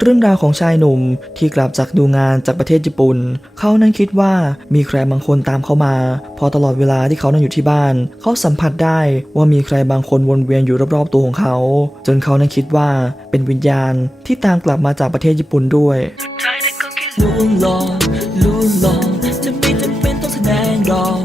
เรื่องราวของชายหนุ่มที่กลับจากดูงานจากประเทศญี่ปุ่น เขานั้นคิดว่ามีใครบางคนตามเขามา พอตลอดเวลาที่เขานั้นอยู่ที่บ้าน เขาสัมผัสได้ว่ามีใครบางคนวนเวียนอยู่รอบๆตัวของเขา จนเขานั้นคิดว่าเป็นวิญญาณที่ตามกลับมาจากประเทศญี่ปุ่นด้วยสุดท้ายเธอกลุ่มลองลุ่มลองจะไม่จำเป็นต้องแสดงรอง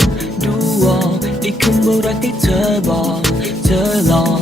ดูออกในคำว่ารักที่เธอบอก เธอหลอก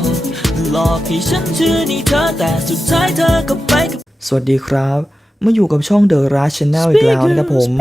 หลอกให้ฉันเชื่อในเธอแต่สุดท้ายเธอก็ไปกับ สวัสดีครับ มาอยู่กับช่อง The Rush Channel อีกแล้วนะครับผม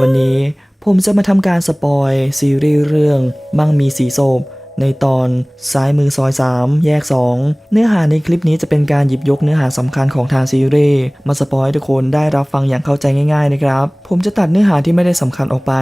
วันนี้ผมจะมาทำการสปอยซีรีส์เรื่องมั่งมีสีโศพ ในตอนซ้ายมือซอย 3 แยก 2 เนื้อหาในคลิปนี้จะเป็นการหยิบยกเนื้อหาสำคัญของทางซีรีส์มาสปอยให้ทุกคนได้รับฟังอย่างเข้าใจง่ายๆนะครับ ผมจะตัดเนื้อหาที่ไม่ได้สำคัญออกไป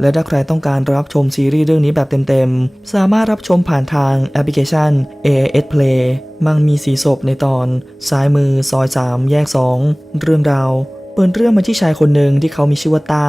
และถ้าใครต้องการรับชมซีรีส์เรื่องนี้แบบเต็มๆ สามารถรับชมผ่านทางแอปพลิเคชัน AS Play มังมีสีศพในตอนซ้ายมือซอย 3 แยก 2 เรื่องราวเปิดเรื่องมาที่ชายคนหนึ่งที่เขามีชื่อว่าตา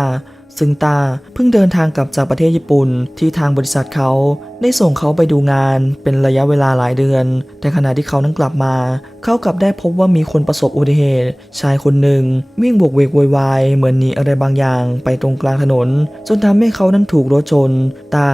ซึ่งตาเพิ่งเดินทางกลับจากประเทศญี่ปุ่น ที่ทางบริษัทเขาได้ส่งเขาไปดูงานเป็นระยะเวลาหลายเดือน แต่ขณะที่เขานั้นกลับมา เขากลับได้พบว่ามีคนประสบอุบัติเหตุ ชายคนหนึ่ง วิ่งบวกเวกวยวายเหมือนหนีอะไรบางอย่างไปตรงกลางถนน จนทำให้เขานั้นถูกรถชน ตา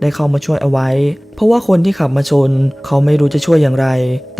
ได้เข้ามาช่วยเอาไว้ เพราะว่าคนที่ขับมาชน เขาไม่รู้จะช่วยอย่างไร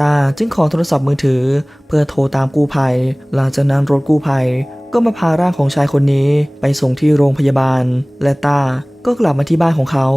ตาจึงขอโทรศัพท์มือถือ เพื่อโทรตามกู้ภัย หลังจากนั้นรถกู้ภัย ก็มาพาร่างของชายคนนี้ไปส่งที่โรงพยาบาล และตาก็กลับมาที่บ้านของเขา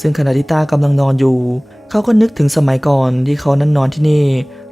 ซึ่งขณะที่ตากำลังนอนอยู่ เขาก็นึกถึงสมัยก่อนที่เขานั้นนอนที่นี่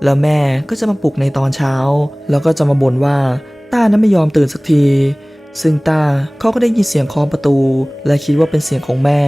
แล้วแม่ก็จะมาปลุกในตอนเช้า แล้วก็จะมาบ่นว่าต้านั้นไม่ยอมตื่นสักที ซึ่งตาเขาก็ได้ยินเสียงเคาะประตู และคิดว่าเป็นเสียงของแม่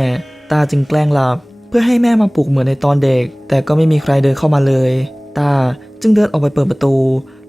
ตาจึงแกล้งหลับ เพื่อให้แม่มาปลุกเหมือนในตอนเด็ก แต่ก็ไม่มีใครเดินเข้ามาเลย ตาจึงเดินออกไปเปิดประตู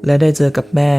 และได้เจอกับแม่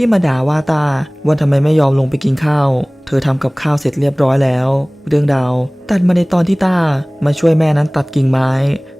ที่มาด่าว่าตาว่าทำไมไม่ยอมลงไปกินข้าว เธอทำกับข้าวเสร็จเรียบร้อยแล้ว เรื่องราว ตัดมาในตอนที่ตามาช่วยแม่นั้นตัดกิ่งไม้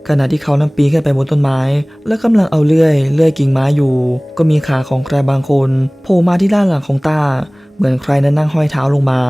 ขณะที่เขานั้นปีนขึ้นไปบนต้นไม้ และกำลังเอาเลื่อยเลื่อยกิ่งไม้อยู่ ก็มีขาของใครบางคนโผล่มาที่ด้านหลังของตา เหมือนใครนั้นนั่งห้อยเท้าลงมา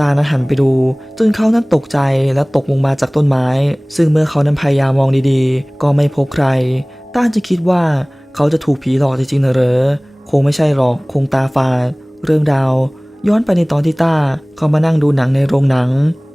ตานั้นหันไปดู จนเขานั้นตกใจและตกลงมาจากต้นไม้ ซึ่งเมื่อเขานั้นพยายามมองดีๆ ก็ไม่พบใคร ตาจะคิดว่าเขาจะถูกผีหลอกจริงๆนะเหรอ คงไม่ใช่หรอกคงตาฝาดเรื่องราว ย้อนไปในตอนที่ต้าเขามานั่งดูหนังในโรงหนัง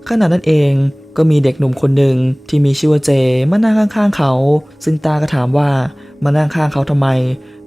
ขณะนั้นเองก็มีเด็กหนุ่มคนหนึ่งที่มีชื่อว่าเจมานั่งข้างๆเขา ซึ่งตาก็ถามว่ามานั่งข้างเขาทำไม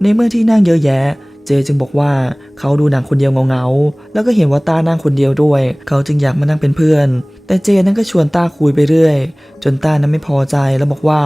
ในเมื่อที่นั่งเยอะแยะ เจจึงบอกว่าเขาดูหนังคนเดียวเงาๆแล้วก็เห็นว่าตานั่งคนเดียวด้วย เขาจึงอยากมานั่งเป็นเพื่อน แต่เจนั้นก็ชวนตาคุยไปเรื่อย จนตานั้นไม่พอใจแล้วบอกว่า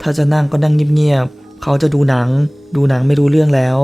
ถ้าจะนั่งก็นั่งเงียบๆเขาจะดูหนัง ดูหนังไม่รู้เรื่องแล้ว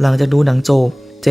หลังจากดูหนังจบ เจ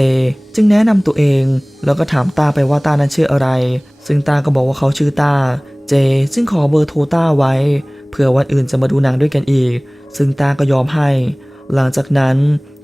จึงแนะนำตัวเอง แล้วก็ถามตาไปว่าตานั้นชื่ออะไร ซึ่งตาก็บอกว่าเขาชื่อตา เจซึ่งขอเบอร์โทรตาไว้ เผื่อวันอื่นจะมาดูหนังด้วยกันอีก ซึ่งตาก็ยอมให้ หลังจากนั้น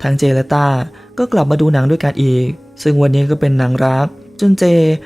ทั้งเจและตาก็กลับมาดูหนังด้วยกันอีก ซึ่งวันนี้ก็เป็นหนังรัก จนเจ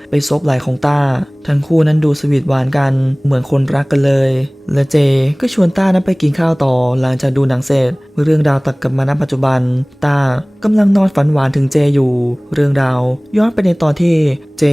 ไปซบไหล่ของต้า ทั้งคู่นั้นดูสวีทหวานกัน เหมือนคนรักกันเลย และเจก็ชวนต้านั้นไปกินข้าวต่อ หลังจากดูหนังเสร็จเรื่องราวตัดกลับมาณปัจจุบัน ต้ากำลังนอนฝันหวานถึงเจอยู่ เรื่องราวย้อนไปในตอนที่เจ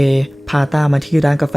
พาต้ามาที่ร้านกาแฟ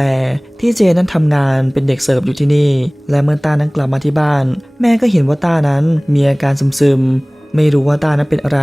ที่เจนั้นทำงานเป็นเด็กเสิร์ฟอยู่ที่นี่ และเมื่อต้านั้นกลับมาที่บ้าน แม่ก็เห็นว่าต้านั้นมีอาการซึมๆ ไม่รู้ว่าตานั้นเป็นอะไร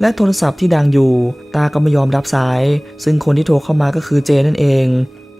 และโทรศัพท์ที่ดังอยู่ ตาก็ไม่ยอมรับสาย ซึ่งคนที่โทรเข้ามาก็คือเจนั่นเอง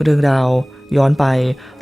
เรื่องราวย้อนไป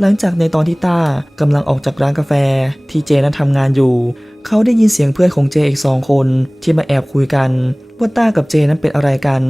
หลังจากในตอนที่ต้ากำลังออกจากร้านกาแฟ ที่เจนั้นทำงานอยู่ เขาได้ยินเสียงเพื่อนของเจอีกสองคนที่มาแอบคุยกันว่าต้ากับเจนั้นเป็นอะไรกัน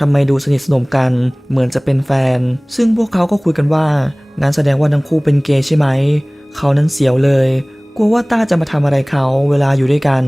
ทำไมดูสนิทสนมกัน เหมือนจะเป็นแฟน ซึ่งพวกเขาก็คุยกันว่างั้นแสดงว่าทั้งคู่เป็นเกย์ใช่ไหม เขานั้นเสียวเลย กลัวว่าต้าจะมาทำอะไรเขาเวลาอยู่ด้วยกัน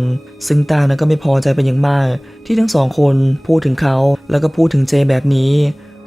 ซึ่งต้านั้นก็ไม่พอใจเป็นอย่างมาก ที่ทั้งสองคนพูดถึงเขาแล้วก็พูดถึงเจแบบนี้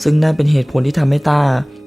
ซึ่งนั่นเป็นเหตุผลที่ทำให้ต้า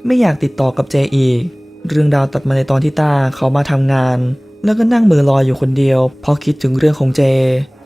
ไม่อยากติดต่อกับเจอีก เรื่องราวตัดมาในตอนที่ต้าเขามาทำงาน แล้วก็นั่งมือลอยอยู่คนเดียวเพราะคิดถึงเรื่องของเจ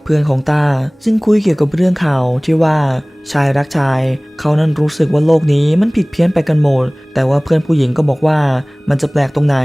เพื่อนของต้าจึงคุยเกี่ยวกับเรื่องข่าวที่ว่าชายรักชาย เขานั้นรู้สึกว่าโลกนี้มันผิดเพี้ยนไปกันหมด แต่ว่าเพื่อนผู้หญิงก็บอกว่ามันจะแปลกตรงไหน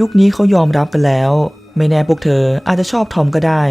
ยุคนี้เขายอมรับกันแล้ว ไม่แน่พวกเธออาจจะชอบทอมก็ได้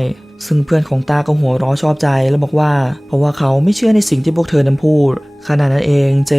ซึ่งเพื่อนของตาก็หัวเร้อชอบใจแล้วบอกว่า เพราะว่าเขาไม่เชื่อในสิ่งที่พวกเธอนั้นพูด ขณะนั้นเองเจ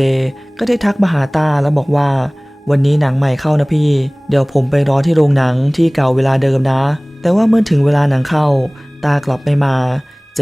ก็ได้ทักมาหาตาแล้วบอกว่า วันนี้หนังใหม่เข้านะพี่ เดี๋ยวผมไปรอที่โรงหนังที่เก่าเวลาเดิมนะ แต่ว่าเมื่อถึงเวลาหนังเข้า ตากลับไม่มา เจ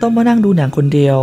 ต้องมานั่งดูหนังคนเดียว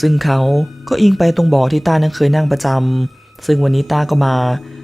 ซึ่งเขาก็อิงไปตรงบ่อที่ตานั้นเคยนั่งประจำซึ่งวันนี้ตาก็มา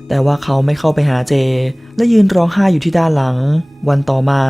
แต่ว่าเขาไม่เข้าไปหาเจ และยืนร้องไห้อยู่ที่ด้านหลัง วันต่อมา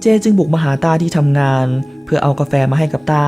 เจจึงบุกมาหาต้าที่ทำงาน เพื่อเอากาแฟมาให้กับต้า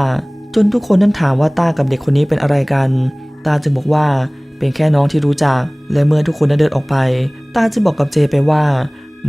จนทุกคนนั้นถามว่าต้ากับเด็กคนนี้เป็นอะไรกันต้าจึงบอกว่าเป็นแค่น้องที่รู้จัก และเมื่อทุกคนนั้นเดินออกไปต้าจึงบอกกับเจไปว่า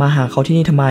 มาหาเขาที่นี่ทำไม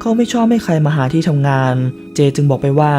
เขาไม่ชอบให้ใครมาหาที่ทำงาน เจจึงบอกไปว่า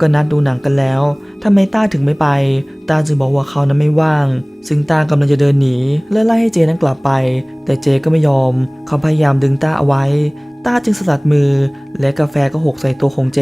ก็นัดดูหนังกันแล้วทำไมต้าถึงไม่ไป ต้าจึงบอกว่าเขานั้นไม่ว่าง ซึ่งต้ากำลังจะเดินหนีและไล่ให้เจนั้นกลับไป แต่เจก็ไม่ยอม เขาพยายามดึงต้าเอาไว้ ต้าจึงสลัดมือ และกาแฟก็หกใส่ตัวของเจ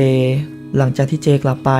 หลังจากที่เจกลับไป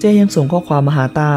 เจยังส่งข้อความมาหาต้า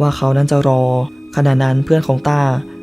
ว่าเขานั้นจะรอ ขณะนั้นเพื่อนของต้า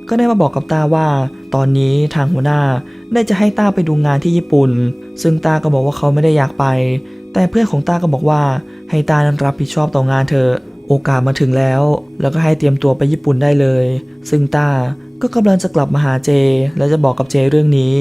ก็ได้มาบอกกับต้าว่า ตอนนี้ทางหัวหน้าได้จะให้ต้าไปดูงานที่ญี่ปุ่น ซึ่งต้าก็บอกว่าเขาไม่ได้อยากไป แต่เพื่อนของตาก็บอกว่าให้ตานั้นรับผิดชอบต่องานเธอ โอกาสมาถึงแล้ว แล้วก็ให้เตรียมตัวไปญี่ปุ่นได้เลย ซึ่งตาก็กำลังจะกลับมาหาเจ และจะบอกกับเจเรื่องนี้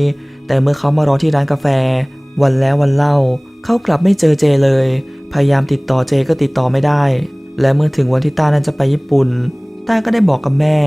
แต่เมื่อเขามารอที่ร้านกาแฟ วันแล้ววันเล่า เขากลับไม่เจอเจเลย พยายามติดต่อเจก็ติดต่อไม่ได้ และเมื่อถึงวันที่ตานั้นจะไปญี่ปุ่นตาก็ได้บอกกับแม่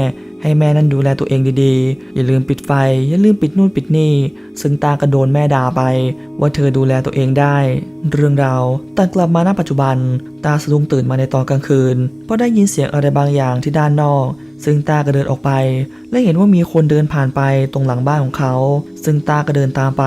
ให้แม่นั้นดูแลตัวเองดีๆ อย่าลืมปิดไฟ อย่าลืมปิดนู่นปิดนี่ ซึ่งตาก็โดนแม่ด่าไป ว่าเธอดูแลตัวเองได้ เรื่องราวตัดกลับมาณปัจจุบัน ตาสะดุ้งตื่นมาในตอนกลางคืน เพราะได้ยินเสียงอะไรบางอย่างที่ด้านนอก ซึ่งตาก็เดินออกไป และเห็นว่ามีคนเดินผ่านไปตรงหลังบ้านของเขา ซึ่งตาก็เดินตามไป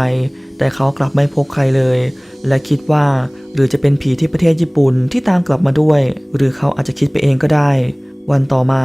แต่เขากลับไม่พบใครเลย และคิดว่า หรือจะเป็นผีที่ประเทศญี่ปุ่นที่ตามกลับมาด้วย หรือเขาอาจจะคิดไปเองก็ได้วันต่อมา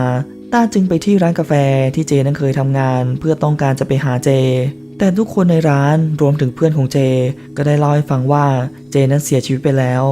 ต้าจึงไปที่ร้านกาแฟที่เจนั้นเคยทำงาน เพื่อต้องการจะไปหาเจ แต่ทุกคนในร้านรวมถึงเพื่อนของเจ ก็ได้เล่าให้ฟังว่าเจนั้นเสียชีวิตไปแล้ว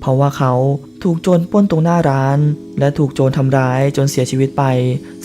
เพราะว่าเขาถูกโจรป้นตรงหน้าร้าน และถูกโจรทำร้ายจนเสียชีวิตไป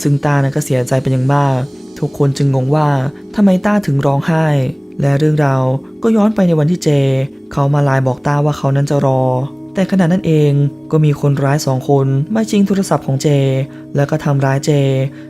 ซึ่งต้านั้นก็เสียใจเป็นอย่างมาก ทุกคนจึงงงว่าทำไมต้าถึงร้องไห้ และเรื่องราวก็ย้อนไปในวันที่เจ เขามาไลน์บอกต้าว่าเขานั้นจะรอ แต่ขณะนั้นเองก็มีคนร้ายสองคนมาชิงโทรศัพท์ของเจ แล้วก็ทำร้ายเจ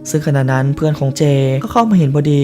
ซึ่งขณะนั้นเพื่อนของเจก็เข้ามาเห็นพอดี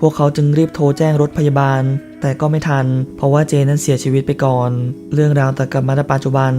พวกเขาจึงรีบโทรแจ้งรถพยาบาล แต่ก็ไม่ทัน เพราะว่าเจนั้นเสียชีวิตไปก่อน เรื่องราวแตัดกลับมาในปัจจุบัน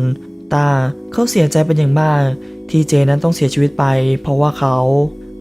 ตาเขาเสียใจเป็นอย่างมาก ที่เจนั้นต้องเสียชีวิตไป เพราะว่าเขา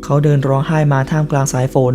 เขาเดินร้องไห้มาท่ามกลางสายฝน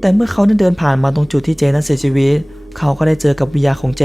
แต่เมื่อเขาเดินผ่านมาตรงจุดที่เจนั้นเสียชีวิต เขาก็ได้เจอกับวิญญาของเจ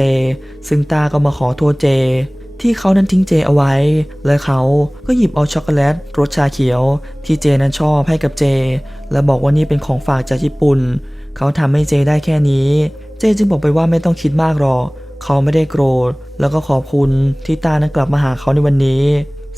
ซึ่งตาก็มาขอโทษเจ ที่เขานั้นทิ้งเจเอาไว้ และเขาก็หยิบเอาช็อกโกแลตรสชาเขียว ที่เจนั้นชอบให้กับเจ และบอกว่านี่เป็นของฝากจากญี่ปุ่น เขาทำให้เจได้แค่นี้ เจจึงบอกไปว่าไม่ต้องคิดมากหรอกเขาไม่ได้โกรธ แล้วก็ขอบคุณที่ตานั้นกลับมาหาเขาในวันนี้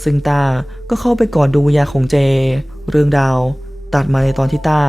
ซึ่งตาก็เข้าไปกอดดูวิญญาณของเจ เรื่องราว ตัดมาในตอนที่ตา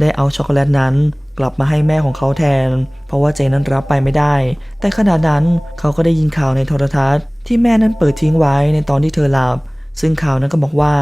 ได้เอาช็อกโกแลตนั้น กลับมาให้แม่ของเขาแทน เพราะว่าเจนั้นรับไปไม่ได้ แต่ขณะนั้นเขาก็ได้ยินข่าวในโทรทัศน์ที่แม่นั้นเปิดทิ้งไว้ในตอนที่เธอหลับ ซึ่งข่าวนั้นก็บอกว่า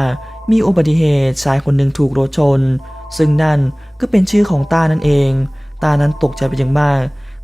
มีอุบัติเหตุชายคนหนึ่งถูกรถชน ซึ่งนั่นก็เป็นชื่อของต้านั่นเองต้านั้นตกใจเป็นอย่างมาก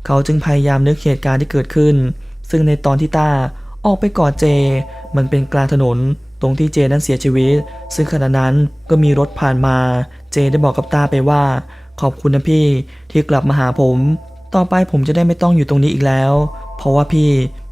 เขาจึงพยายามนึกเหตุการณ์ที่เกิดขึ้น ซึ่งในตอนที่ต้าออกไปกอดเจ มันเป็นกลางถนนตรงที่เจนั้นเสียชีวิต ซึ่งขณะนั้นก็มีรถผ่านมา เจได้บอกกับต้าไปว่าขอบคุณนะพี่ที่กลับมาหาผม ต่อไปผมจะได้ไม่ต้องอยู่ตรงนี้อีกแล้ว เพราะว่าพี่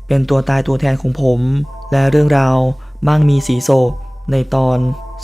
เป็นตัวตายตัวแทนของผม และเรื่องราวมั่งมีสีโศกในตอน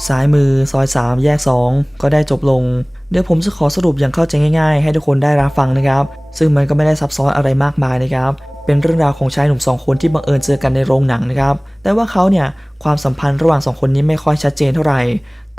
ซ้ายมือซอย 3 แยก 2 ก็ได้จบลง เดี๋ยวผมจะขอสรุปอย่างเข้าใจง่าย ๆ ให้ทุกคนได้รับฟังนะครับ ซึ่งมันก็ไม่ได้ซับซ้อนอะไรมากมายนะครับ เป็นเรื่องราวของชายหนุ่มสองคนที่บังเอิญเจอกันในโรงหนังนะครับ แต่ว่าเขาเนี่ยความสัมพันธ์ระหว่างสองคนนี้ไม่ค่อยชัดเจนเท่าไหร่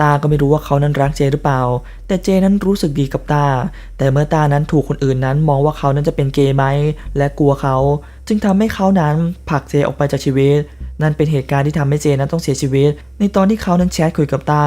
ตาก็ไม่รู้ว่าเขานั้นรักเจหรือเปล่า แต่เจนั้นรู้สึกดีกับตา แต่เมื่อตานั้นถูกคนอื่นนั้นมองว่าเขานั้นจะเป็นเกย์ไหมและกลัวเขา จึงทำให้เขานั้นผลักเจออกไปจากชีวิต นั่นเป็นเหตุการณ์ที่ทำให้เจนั้นต้องเสียชีวิต ในตอนที่เขานั้นแชทคุยกับตา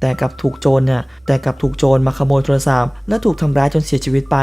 แต่กับถูกโจรเนี่ยแต่กับถูกโจรมาขโมยโทรศัพท์และถูกทำร้ายจนเสียชีวิตไป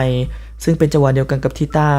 ซึ่งเป็นจังหวะเดียวกันกับที่ตา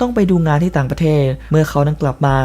ต้องไปดูงานที่ต่างประเทศ เมื่อเขานั้นกลับมา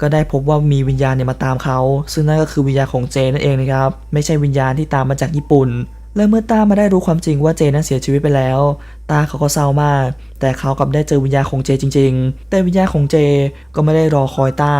ก็ได้พบว่ามีวิญญาณเนี่ยมาตามเขา ซึ่งนั่นก็คือวิญญาณของเจนั่นเองนะครับ ไม่ใช่วิญญาณที่ตามมาจากญี่ปุ่น และเมื่อต้ามาได้รู้ความจริงว่าเจนั้นเสียชีวิตไปแล้ว ตาเขาก็เศร้ามาก แต่เขากลับได้เจอวิญญาณของเจจริง ๆ แต่วิญญาณของเจก็ไม่ได้รอคอยต้า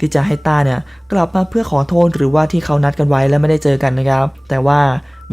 ที่จะให้ต้าเนี่ยกลับมาเพื่อขอโทษหรือว่าที่เขานัดกันไว้และไม่ได้เจอกันนะครับ แต่ว่า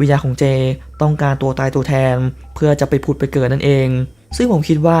วิญญาณของเจต้องการตัวตายตัวแทน เพื่อจะไปผุดไปเกิดนั่นเอง ซึ่งผมคิดว่า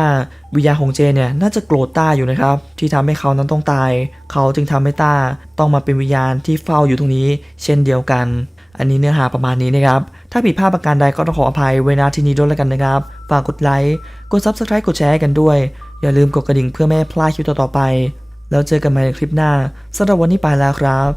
วิญญาณของเจเนี่ยน่าจะโกรธต้าอยู่นะครับ ที่ทำให้เขานั้นต้องตาย เขาจึงทำให้ต้าต้องมาเป็นวิญญาณที่เฝ้าอยู่ตรงนี้ เช่นเดียวกัน อันนี้เนื้อหาประมาณนี้นะครับ ถ้าผิดพลาดประการใดก็ต้องขออภัยไว้ณที่นี้ด้วยแล้วกันนะครับ ฝากกดไลค์ กด Subscribe กดแชร์กันด้วย อย่าลืมกดกระดิ่งเพื่อไม่พลาดคลิปต่อๆไป แล้วเจอกันใหม่ในคลิปหน้าสำหรับวันนี้ไปแล้วครับ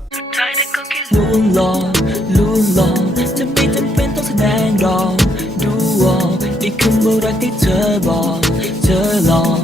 คำว่ารักที่เธอบอก เธอหลอก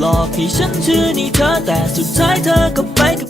หลอกให้ฉันเชื่อในเธอแต่สุดท้ายเธอก็ไปกับ